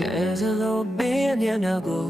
လိုမင်းမျက်နှာကို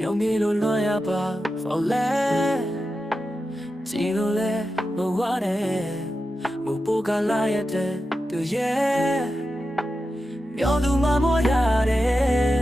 ညုံမြေလိုလွှမ်းရပါ for let ကြည့်လို့လဲမဝတဲ့မပူကလာရတဲ့သူရဲ့မြော်သူမမောရတယ်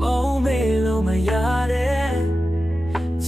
မုံမေလို့မရတဲ့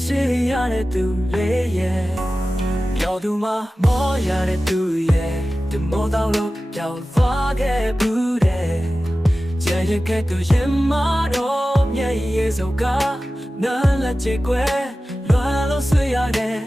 စီရတဲ့သူလေးရဲ့မြော်သူမမောရတဲ့သူရဲ့ဒီမောတော်လို့ကြောက်သွား ခဲ့ဘူးတဲ့ကြရခဲ့သူရင်မတော်မျက်ရည်စုပ်ကနားလက်ချေကွယ်လွာလို့ဆွေရတယ်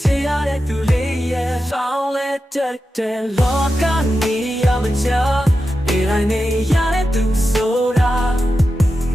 ချေရတဲ့သူလေးရဲ့ဆောင်းလက်တက်တဲ့လောကနေရမချဒီတိုင်းနေရတဲ့သူဆိုတာ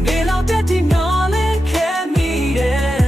နေလောက်တဲ့ဒီမျောလေးခဲမိတယ်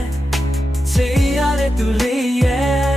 ချေရတဲ့သူလေးရဲ့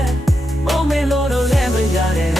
မုံမေလို့တော့လည်းမရတယ်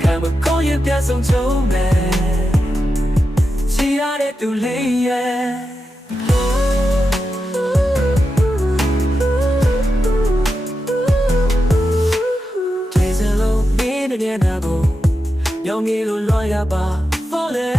ခံမကောင်းရပြဆုံးချုံးမယ်ချီရတဲ့ သူလေးရဲ့ဒေဇလုံးမင်းတဲ့နာကိုညောင်ကြီးလိုလွှမ်းရပါ for လေ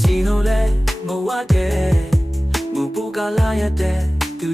ချီလို့လဲမဝတ်တဲ့မူပူကလာရတဲ့သူ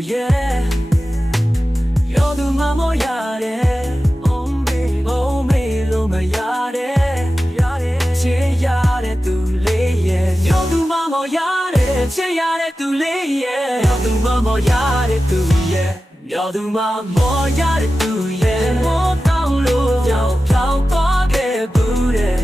မမောရတဲ့ချေရတဲ့သူလေးရဲ့ရောသူမမောရတဲ့သူရဲ့ရောသူမမောရတဲ့သူရဲ့မောတောင်းလို့ကြောက်ဖြောင်းသွားခဲ့ဘူးတဲ့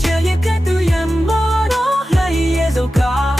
ချေရတဲ့သူရဲ့မောတော့လည်းရဲ့စကား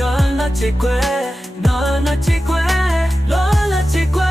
Non la ci que, non la ci que, non la ci que.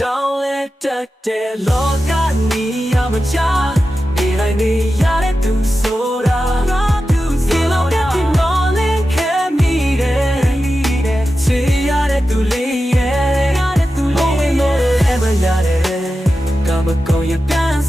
Don't let that day look at me, I'm a child. It I need ya to do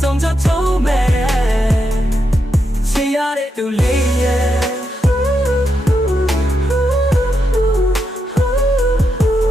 you dance on the toe, man. See ya to do lay.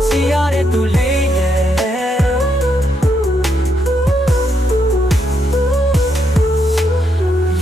စီရတဲ့သူလေးရဲ့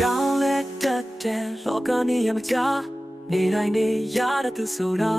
ရောင်းလက်တက်တဲ့လောကနေရမချနေတိုင်းနေရတဲ့သူဆိုတာ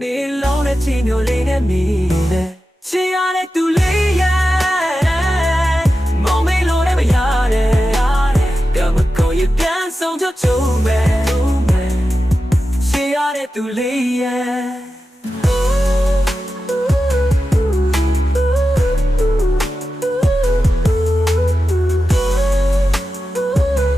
နေလုံးတဲ့ချီမျိုးလေးနဲ့မိတဲ့စီရတဲ့သူ မကောရပြန်ဆုံးချချုံမဲ့စီရတဲ့သူလေးရဲ့